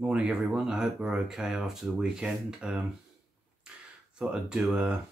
Morning everyone, I hope we're okay after the weekend. Um, thought I'd do uh,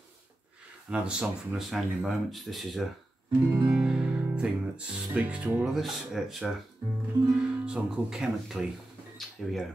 another song from the Sounding Moments. This is a thing that speaks to all of us. It's a song called Chemically. Here we go.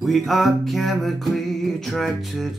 We are chemically attracted,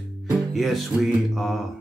yes we are.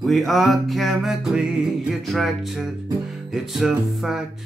We are chemically attracted, it's a fact.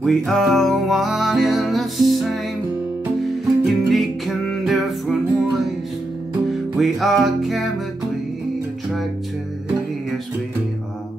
We are one in the same, unique and different ways. We are chemically attracted, yes we are.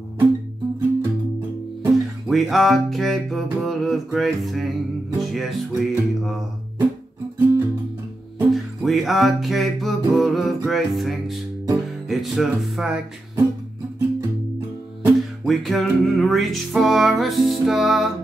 We are capable of great things, yes we are. We are capable of great things, it's a fact. We can reach for a star,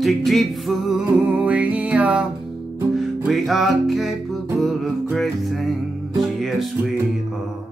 dig deep for who we are. We are capable of great things, yes we are.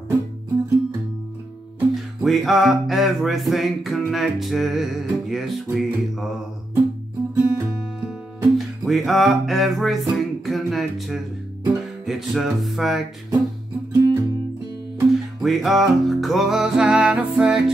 We are everything connected, yes we are. We are everything connected, it's a fact. We are cause and effect,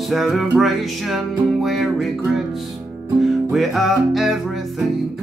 celebration where regrets. We are everything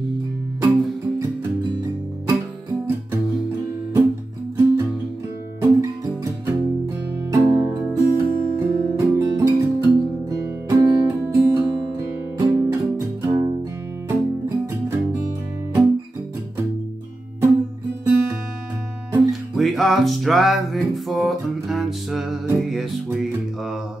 We are striving for an answer, yes we are.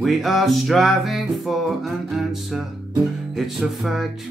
We are striving for an answer, it's a fact.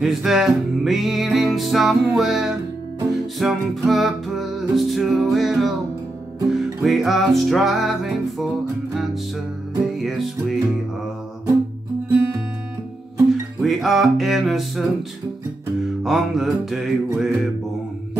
Is there meaning somewhere, some purpose to it all? We are striving for an answer, yes we are. We are innocent on the day we're born.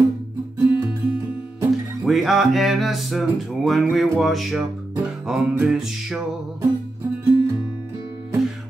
We are innocent when we wash up on this shore.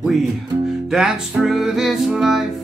We dance through this life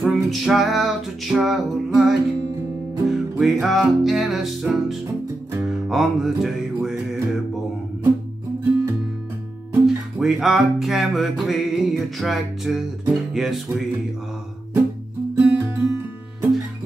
from child to child like we are innocent on the day we're born. We are chemically attracted, yes we are.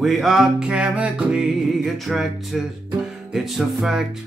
We are chemically attracted, it's a fact.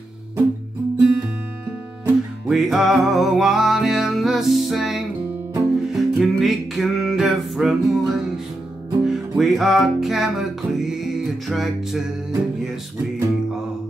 We are one in the same, unique and different ways. We are chemically attracted, yes we are.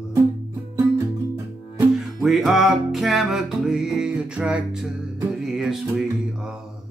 We are chemically attracted, yes we are.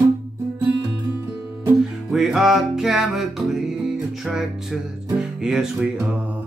We are chemically attracted, yes we are.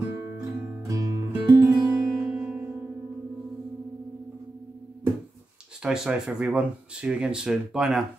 Stay safe everyone, see you again soon. Bye now.